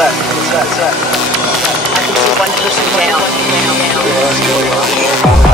set. Set. Set. I can see one person down. down, down. Yeah,